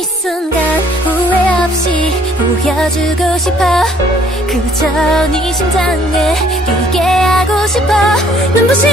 이 순간 후회 없이 보여주고 싶어. 그저 네 심장에 뛰게 하고 싶어. 눈부신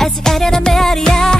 아직 아련한 메아리야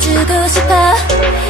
안아주고 싶어.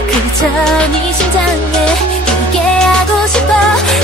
그저 네 심장에 함께 하고 싶어.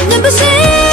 눈부신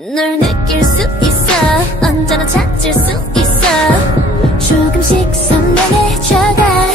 널 느낄 수 있어. 언제나 찾을 수 있어. 조금씩 선명해져가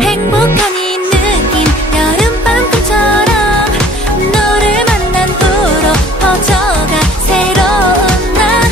행복한 이 느낌 여름밤 꿈처럼 너를 만난 후로 퍼져가 새로운 나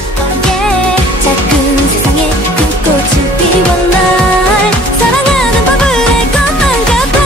yeah. 작은 세상에 꿈꽃을 피워 날 사랑하는 버블의 것만 같아.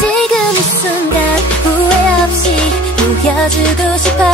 지금 이 순간 후회 없이 녹여주고 싶어.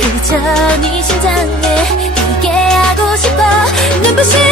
그저 네 심장에 뛰게 하고 싶어. 눈부신